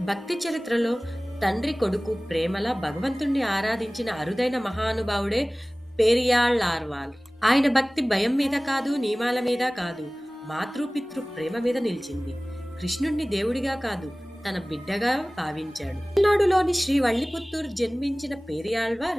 భక్తి చరిత్రలో తండ్రి కొడుకు ప్రేమలా భగవంతుణ్ణి ఆరాధించిన అరుదైన మహానుభావుడే పెరియాళ్ళార్వాల్ ఆయన భక్తి భయం మీద కాదు నియమాల మీద కాదు మాతృపితృ ప్రేమ మీద నిలిచింది. కృష్ణుణ్ణి దేవుడిగా కాదు తన బిడ్డగా భావించాడు. తమిళనాడులోని శ్రీ వల్లిపుత్తూరు జన్మించిన పేరియాళ్వార్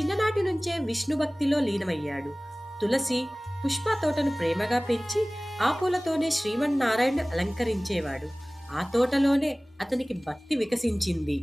చిన్ననాటి నుంచే విష్ణు భక్తిలో లీనమయ్యాడు. తులసి పుష్ప తోటను ప్రేమగా పెంచి ఆ పూలతోనే శ్రీమన్నారాయణ అలంకరించేవాడు. ఆ తోటలోనే అతనికి భక్తి వికసించింది.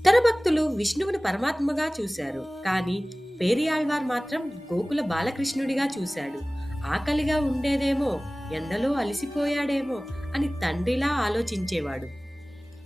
ఇతర భక్తులు విష్ణువుని పరమాత్మగా చూశారు. కానీ పేరియాళ్వార్ మాత్రం గోకుల బాలకృష్ణుడిగా చూశాడు. ఆకలిగా ఉండేదేమో ఎండలో అలిసిపోయాడేమో అని తండ్రిలా ఆలోచించేవాడు.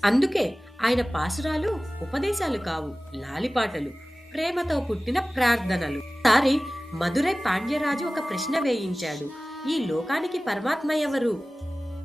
అందుకే ఆయన పాసురాలు ఉపదేశాలు కావు లాలిపాటలు. ప్రేమతో పుట్టిన ప్రార్థనలు. సారి మధురై పాండ్యరాజు ఒక ప్రశ్న వేయించాడు. ఈ లోకానికి పరమాత్మ ఎవరు?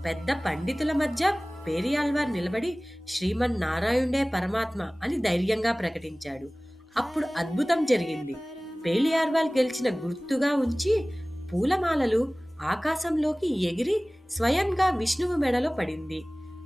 పెద్ద పండితుల మధ్య పేరియాల్వార్ నిలబడి శ్రీమన్ నారాయణే పరమాత్మ అని ధైర్యంగా ప్రకటించాడు. అప్పుడు అద్భుతం జరిగింది. పేలియార్వాల్ గెలిచిన గుర్తుగా ఉంచి పూలమాలలు ఆకాశంలోకి ఎగిరి స్వయంగా విష్ణువు మెడలో పడింది.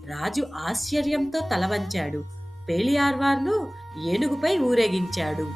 రాజు ఆశ్చర్యంతో తలవంచాడు. పేలియార్వార్ను ఏనుగుపై ఊరేగించాడు.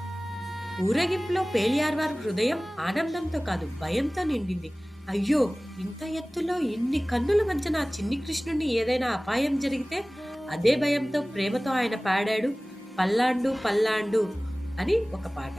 ఊరేగింపులో పేలియార్వార్ హృదయం ఆనందంతో కాదు భయంతో నిండింది. అయ్యో ఇంత ఎత్తులో ఇన్ని కన్నుల మధ్య నా చిన్ని కృష్ణుడిని ఏదైనా అపాయం జరిగితే అదే భయంతో ప్రేమతో ఆయన పాడాడు పల్లాండు పల్లాండు అని ఒక పాట.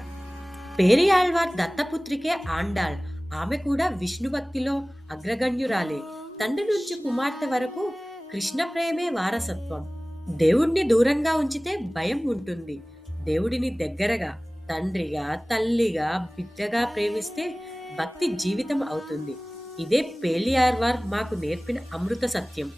పేరియాళ్వార్ దత్తపుత్రికే ఆండాళ్. ఆమె కూడా విష్ణు భక్తిలో అగ్రగణ్యురాలే. తండ్రి నుంచి కుమార్తె వరకు కృష్ణ ప్రేమే వారసత్వం. దేవుణ్ణి దూరంగా ఉంచితే భయం ఉంటుంది. దేవుడిని దగ్గరగా తండ్రిగా తల్లిగా బిడ్డగా ప్రేమిస్తే భక్తి జీవితం అవుతుంది. ఇదే పేలియార్వార్ మాకు నేర్పిన అమృత సత్యం.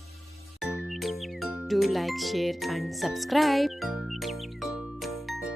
Do like share and subscribe